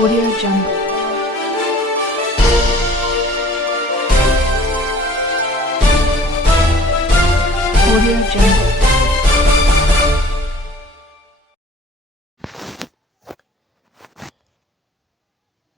Audio Jungle.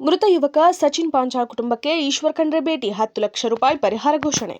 ಮೃತ ಯುವಕ ಸಚಿನ್ ಪಾಂಚಾ ಕುಟುಂಬಕ್ಕೆ ಈಶ್ವರ್ ಖಂಡ್ರೆ ಭೇಟಿ, ಹತ್ತು ಲಕ್ಷ ರೂಪಾಯಿ ಪರಿಹಾರ ಘೋಷಣೆ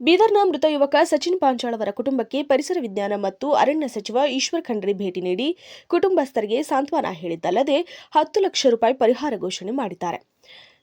ಬೀದರ್ನ ಮೃತ ಯುವಕ ಸಚಿನ್ ಪಾಂಚಾಳ್ ಅವರ ಕುಟುಂಬಕ್ಕೆ ಪರಿಸರ ವಿಜ್ಞಾನ ಮತ್ತು ಅರಣ್ಯ ಸಚಿವ ಈಶ್ವರ್ ಖಂಡ್ರೆ ಭೇಟಿ ನೀಡಿ ಕುಟುಂಬಸ್ಥರಿಗೆ ಸಾಂತ್ವನ ಹೇಳಿದ್ದಲ್ಲದೆ ಹತ್ತು ಲಕ್ಷ ರೂಪಾಯಿ ಪರಿಹಾರ ಘೋಷಣೆ ಮಾಡಿದ್ದಾರೆ.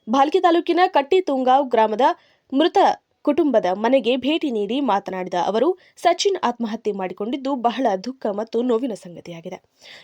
ಭಾಲ್ಕಿ ತಾಲೂಕಿನ ಕಟ್ಟಿತುಂಗಾವ್ ಗ್ರಾಮದ ಮೃತ ಕುಟುಂಬದ ಮನೆಗೆ ಭೇಟಿ ನೀಡಿ ಮಾತನಾಡಿದ ಅವರು, ಸಚಿನ್ ಆತ್ಮಹತ್ಯೆ ಮಾಡಿಕೊಂಡಿದ್ದು ಬಹಳ ದುಃಖ ಮತ್ತು ನೋವಿನ ಸಂಗತಿಯಾಗಿದೆ.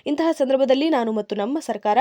ಇಂತಹ ಸಂದರ್ಭದಲ್ಲಿ ನಾನು ಮತ್ತು ನಮ್ಮ ಸರ್ಕಾರ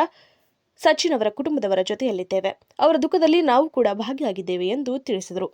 ಸಚಿನ್ ಅವರ ಕುಟುಂಬದವರ ಜೊತೆಯಲ್ಲಿದ್ದೇವೆ. ಅವರ ದುಃಖದಲ್ಲಿ ನಾವು ಕೂಡ ಭಾಗಿಯಾಗಿದ್ದೇವೆ ಎಂದು ತಿಳಿಸಿದರು.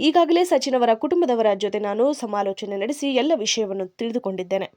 ಈಗಾಗಲೇ ಸಚಿನ್ ಅವರ ಕುಟುಂಬದವರ ಜೊತೆ ನಾನು ಸಮಾಲೋಚನೆ ನಡೆಸಿ ಎಲ್ಲ ವಿಷಯವನ್ನು ತಿಳಿದುಕೊಂಡಿದ್ದೇನೆ.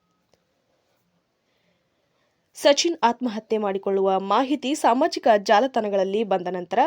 ಸಚಿನ್ ಆತ್ಮಹತ್ಯೆ ಮಾಡಿಕೊಳ್ಳುವ ಮಾಹಿತಿ ಸಾಮಾಜಿಕ ಜಾಲತಾಣಗಳಲ್ಲಿ ಬಂದ ನಂತರ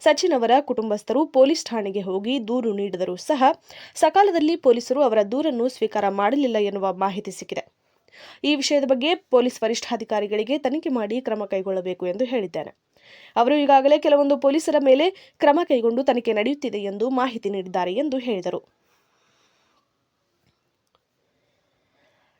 ಸಚಿನ್ ಅವರ ಕುಟುಂಬಸ್ಥರು ಪೊಲೀಸ್ ಠಾಣೆಗೆ ಹೋಗಿ ದೂರು ನೀಡಿದರೂ ಸಹ ಸಕಾಲದಲ್ಲಿ ಪೊಲೀಸರು ಅವರ ದೂರನ್ನು ಸ್ವೀಕಾರ ಮಾಡಲಿಲ್ಲ ಎನ್ನುವ ಮಾಹಿತಿ ಸಿಕ್ಕಿದೆ. ಈ ವಿಷಯದ ಬಗ್ಗೆ ಪೊಲೀಸ್ ವರಿಷ್ಠಾಧಿಕಾರಿಗಳಿಗೆ ತನಿಖೆ ಮಾಡಿ ಕ್ರಮ ಕೈಗೊಳ್ಳಬೇಕು ಎಂದು ಹೇಳಿದ್ದೇನೆ. ಅವರು ಈಗಾಗಲೇ ಕೆಲವೊಂದು ಪೊಲೀಸರ ಮೇಲೆ ಕ್ರಮ ಕೈಗೊಂಡು ತನಿಖೆ ನಡೆಯುತ್ತಿದೆ ಎಂದು ಮಾಹಿತಿ ನೀಡಿದ್ದಾರೆ ಎಂದು ಹೇಳಿದರು.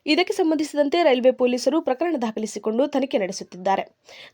ಇದಕ್ಕೆ ಸಂಬಂಧಿಸಿದಂತೆ ರೈಲ್ವೆ ಪೊಲೀಸರು ಪ್ರಕರಣ ದಾಖಲಿಸಿಕೊಂಡು ತನಿಖೆ ನಡೆಸುತ್ತಿದ್ದಾರೆ.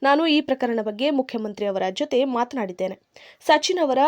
ನಾನು ಈ ಪ್ರಕರಣ ಬಗ್ಗೆ ಮುಖ್ಯಮಂತ್ರಿ ಅವರ ಜೊತೆ ಮಾತನಾಡಿದ್ದೇನೆ. ಸಚಿನ್ ಅವರ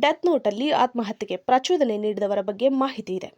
ಡೆತ್ ನೋಟಲ್ಲಿ ಆತ್ಮಹತ್ಯೆಗೆ ಪ್ರಚೋದನೆ ನೀಡಿದವರ ಬಗ್ಗೆ ಮಾಹಿತಿ ಇದೆ.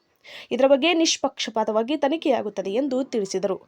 ಇದರ ಬಗ್ಗೆ ನಿಷ್ಪಕ್ಷಪಾತವಾಗಿ ತನಿಖೆಯಾಗುತ್ತದೆ ಎಂದು ತಿಳಿಸಿದರು.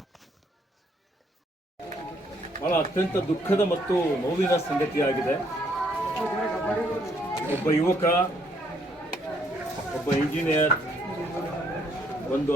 ಬಹಳ ಅತ್ಯಂತ ದುಃಖದ ಮತ್ತು ನೋವಿನ ಸಂಗತಿಯಾಗಿದೆ. ಒಬ್ಬ ಯುವಕ, ಒಬ್ಬ ಇಂಜಿನಿಯರ್ ಒಂದು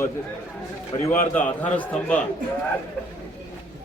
ಪರಿವಾರದ ಆಧಾರ ಸ್ತಂಭ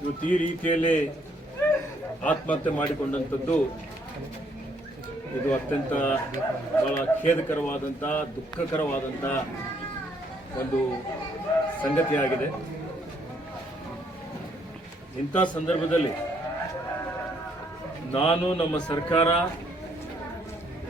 ಇವತ್ತು ಈ ರೀತಿಯಲ್ಲಿ ಆತ್ಮಹತ್ಯೆ ಮಾಡಿಕೊಂಡಂಥದ್ದು ಇದು ಅತ್ಯಂತ ಬಹಳ ಖೇದಕರವಾದಂಥ ದುಃಖಕರವಾದಂಥ ಒಂದು ಸಂಗತಿಯಾಗಿದೆ. ಇಂಥ ಸಂದರ್ಭದಲ್ಲಿ ನಾನು ನಮ್ಮ ಸರ್ಕಾರ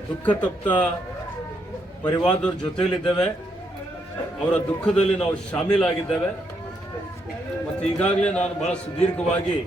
ದುಃಖ ತಪ್ತ ಪರಿವಾರದವ್ರ ಜೊತೆಯಲ್ಲಿದ್ದೇವೆ. ಅವರ ದುಃಖದಲ್ಲಿ ನಾವು ಶಾಮೀಲಾಗಿದ್ದೇವೆ. ಮತ್ತು ಈಗಾಗಲೇ ನಾನು ಬಹಳ ಸುದೀರ್ಘವಾಗಿ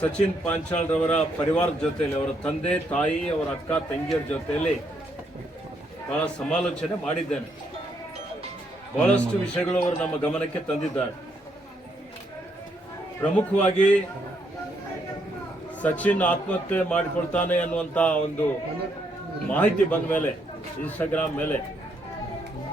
ಸಚಿನ್ ಪಾಂಚಾಳ್ರವರ ಪರಿವಾರದ ಜೊತೆಯಲ್ಲಿ ಅವರ ತಂದೆ ತಾಯಿ ಅವರ ಅಕ್ಕ ತಂಗಿಯರ ಜೊತೆಯಲ್ಲಿ ಬಹಳ ಸಮಾಲೋಚನೆ ಮಾಡಿದ್ದೇನೆ. ಬಹಳಷ್ಟು ವಿಷಯಗಳು ಅವರು ನಮ್ಮ ಗಮನಕ್ಕೆ ತಂದಿದ್ದಾರೆ. ಪ್ರಮುಖವಾಗಿ ಸಚಿನ್ ಆತ್ಮಹತ್ಯೆ ಮಾಡಿಕೊಳ್ತಾನೆ ಅನ್ನುವಂತ ಒಂದು ಮಾಹಿತಿ ಬಂದ ಮೇಲೆ ಇನ್ಸ್ಟಾಗ್ರಾಮ್ ಮೇಲೆ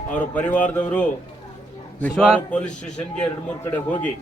ಅವರ ಪರಿವಾರದವರು ಪೊಲೀಸ್ ಸ್ಟೇಷನ್ಗೆ ಎರಡು ಮೂರು ಕಡೆ ಹೋಗಿ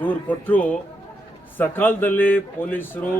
ದೂರು ಕೊಟ್ಟರು ಸಕಾಲದಲ್ಲಿ ಪೊಲೀಸರು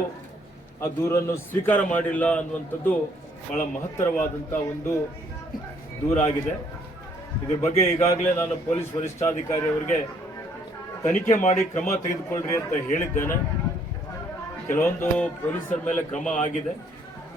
ಆ ದೂರನ್ನು ಸ್ವೀಕಾರ ಮಾಡಿಲ್ಲ ಅನ್ನುವಂಥದ್ದು ಬಹಳ ಮಹತ್ತರವಾದಂಥ ಒಂದು ದೂರಾಗಿದೆ. ಇದ್ರ ಬಗ್ಗೆ ಈಗಾಗಲೇ ನಾನು ಪೊಲೀಸ್ ವರಿಷ್ಠಾಧಿಕಾರಿ ಅವರಿಗೆ ತನಿಖೆ ಮಾಡಿ ಕ್ರಮ ತೆಗೆದುಕೊಳ್ಳ್ರಿ ಅಂತ ಹೇಳಿದ್ದೇನೆ. ಕೆಲವೊಂದು ಪೊಲೀಸರ ಮೇಲೆ ಕ್ರಮ ಆಗಿದೆ.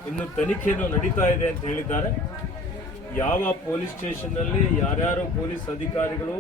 ಇನ್ನು ತನಿಖೆಯನ್ನು ನಡೀತಾ ಇದೆ ಅಂತ ಹೇಳಿದ್ದಾರೆ. ಯಾವ ಪೊಲೀಸ್ ಸ್ಟೇಷನ್ನಲ್ಲಿ ಯಾರ್ಯಾರು ಪೊಲೀಸ್ ಅಧಿಕಾರಿಗಳು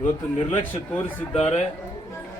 ಇವತ್ತು ನಿರ್ಲಕ್ಷ್ಯ ತೋರಿಸಿದ್ದಾರೆ,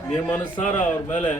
ನಿಯಮಾನುಸಾರ ಅವ್ರ ಮೇಲೆ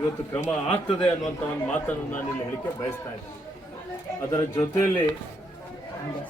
ಇವತ್ತು ಕ್ರಮ ಆಗ್ತದೆ ಅನ್ನುವಂಥ ಒಂದು ಮಾತನ್ನು ನಾನು ಇಲ್ಲಿ ಹೇಳಿಕೆ ಬಯಸ್ತಾ ಇದ್ದೇನೆ. ಅದರ ಜೊತೆಯಲ್ಲಿ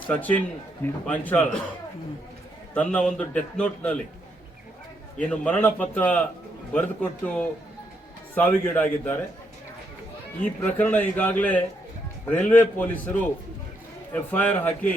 ಸಚಿನ್ ಪಾಂಚಾಳ ತನ್ನ ಒಂದು ಡೆತ್ ನೋಟ್ನಲ್ಲಿ ಏನು ಮರಣ ಪತ್ರ ಬರೆದುಕೊಟ್ಟು ಸಾವಿಗೀಡಾಗಿದ್ದಾರೆ. ಈ ಪ್ರಕರಣ ಈಗಾಗಲೇ ರೈಲ್ವೆ ಪೊಲೀಸರು ಎಫ್ಐಆರ್ ಹಾಕಿ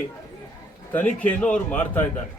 ತನಿಖೆಯನ್ನು ಅವರು ಮಾಡ್ತಾ ಇದ್ದಾರೆ.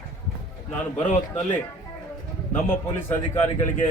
ನಾನು ಬರೋ ಹೊತ್ತಿನಲ್ಲಿ ನಮ್ಮ ಪೊಲೀಸ್ ಅಧಿಕಾರಿಗಳಿಗೆ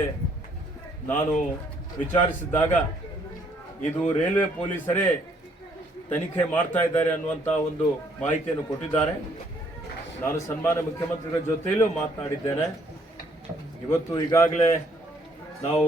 ನಾನು ವಿಚಾರಿಸಿದ್ದಾಗ ಇದು ರೈಲ್ವೆ ಪೊಲೀಸರೇ ತನಿಖೆ ಮಾಡ್ತಾ ಇದ್ದಾರೆ ಅನ್ನುವಂಥ ಒಂದು ಮಾಹಿತಿಯನ್ನು ಕೊಟ್ಟಿದ್ದಾರೆ. ನಾನು ಸನ್ಮಾನ್ಯ ಮುಖ್ಯಮಂತ್ರಿಗಳ ಜೊತೆಯಲ್ಲೂ ಮಾತನಾಡಿದ್ದೇನೆ. ಇವತ್ತು ಈಗಾಗಲೇ ನಾವು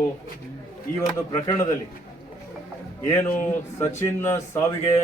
ಈ ಒಂದು ಪ್ರಕರಣದಲ್ಲಿ ಏನು ಸಚಿನ್ ಸಾವಿಗೆ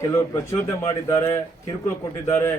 ಕೆಲವು ಪ್ರಚೋದನೆ ಮಾಡಿದ್ದಾರೆ, ಕಿರುಕುಳ ಕೊಟ್ಟಿದ್ದಾರೆ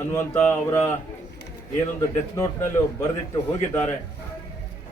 ಅನ್ನುವಂಥ ಅವರ ಏನೊಂದು ಡೆತ್ ನೋಟ್ನಲ್ಲಿ ಬರೆದಿಟ್ಟು ಹೋಗಿದ್ದಾರೆ.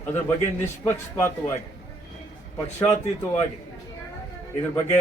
ಅದರ ಬಗ್ಗೆ ನಿಷ್ಪಕ್ಷಪಾತವಾಗಿ, ಪಕ್ಷಾತೀತವಾಗಿ ಇದ್ರ ಬಗ್ಗೆ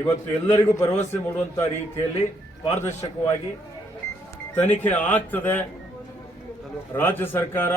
ಇವತ್ತು ಎಲ್ಲರಿಗೂ ಭರವಸೆ ಮೂಡುವಂಥ ರೀತಿಯಲ್ಲಿ ಪಾರದರ್ಶಕವಾಗಿ ತನಿಖೆ ಆಗ್ತದೆ. ರಾಜ್ಯ ಸರ್ಕಾರ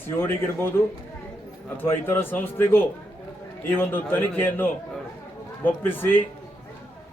ಸಿಒಡಿಗಿರ್ಬೋದು ಅಥವಾ ಇತರ ಸಂಸ್ಥೆಗೂ ಈ ಒಂದು ತನಿಖೆಯನ್ನು ಒಪ್ಪಿಸಿ.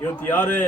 ಇವತ್ತು ಯಾರೇ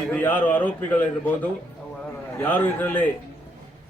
ಇದು ಯಾರು ಆರೋಪಿಗಳಿರ್ಬೋದು, ಯಾರು ಇದರಲ್ಲಿ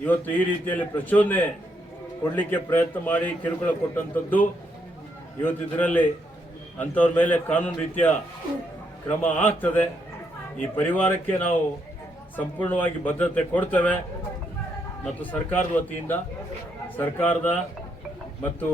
ಇವತ್ತು ಈ ರೀತಿಯಲ್ಲಿ ಪ್ರಚೋದನೆ ಕೊಡಲಿಕ್ಕೆ ಪ್ರಯತ್ನ ಮಾಡಿ ಕಿರುಕುಳ ಕೊಟ್ಟಂಥದ್ದು, ಇವತ್ತು ಇದರಲ್ಲಿ ಅಂಥವ್ರ ಮೇಲೆ ಕಾನೂನು ರೀತಿಯ ಕ್ರಮ ಆಗ್ತದೆ. ಈ ಪರಿವಾರಕ್ಕೆ ನಾವು ಸಂಪೂರ್ಣವಾಗಿ ಭದ್ರತೆ ಕೊಡ್ತೇವೆ. ಮತ್ತು ಸರ್ಕಾರದ ವತಿಯಿಂದ ಸರ್ಕಾರದ ಮತ್ತು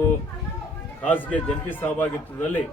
ಖಾಸಗಿ ಜಂಟಿ ಸಹಭಾಗಿತ್ವದಲ್ಲಿ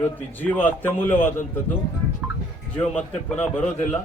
ಇವತ್ತು ಜೀವ ಅತ್ಯಮೂಲ್ಯವಾದಂಥದ್ದು. ಜೀವ ಮತ್ತೆ ಪುನಃ ಬರೋದಿಲ್ಲ.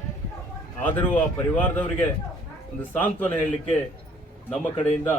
ಆದರೂ ಆ ಪರಿವಾರದವರಿಗೆ ಒಂದು ಸಾಂತ್ವನ ಹೇಳಲಿಕ್ಕೆ ನಮ್ಮ ಕಡೆಯಿಂದ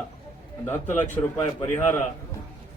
ಒಂದು ಹತ್ತು ಲಕ್ಷ ರೂಪಾಯಿ ಪರಿಹಾರ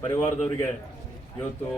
ಪರಿವಾರದವರಿಗೆ ಇವತ್ತು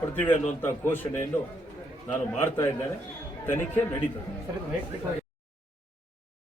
ಕೊಡ್ತೀವಿ ಅನ್ನುವಂಥ ಘೋಷಣೆಯನ್ನು ನಾನು ಮಾಡ್ತಾ ಇದ್ದೇನೆ. ತನಿಖೆ ನಡೀತದೆ.